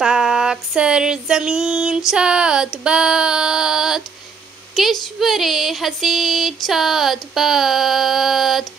पाक सर ज़मीन छात बात। किश्वरे हसी छत बात।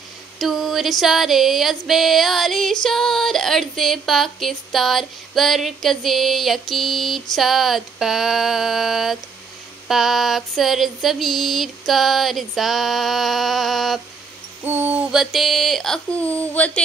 दूर शारे अजबे आलिशान अर्ज़ पाकिस्तान, मरकज़ यकी छात बात। पाक सर ज़मीन का निज़ाम कुवत अखुवत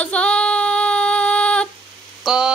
अजाब। कौप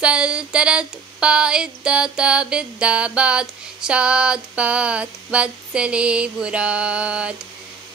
सल्तनत पाइदाता बिदाबाद शाद बात मंसले मुराद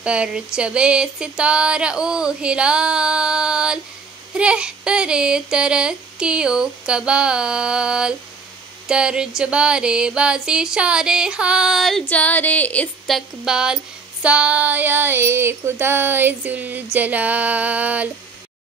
पर चबे सितारा ओ हिलाल रह परे तरक्कीओ कबाल तर्जमारे बाजी शारे हाल जारे इस्तकबाल साया खुदा जुल जलाल